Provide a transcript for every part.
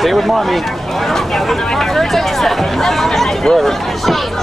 stay with mommy.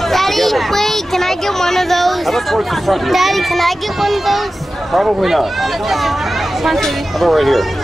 Daddy, wait, can I get one of those? How about towards the front here? Daddy, can I get one of those? Probably not. How about right here?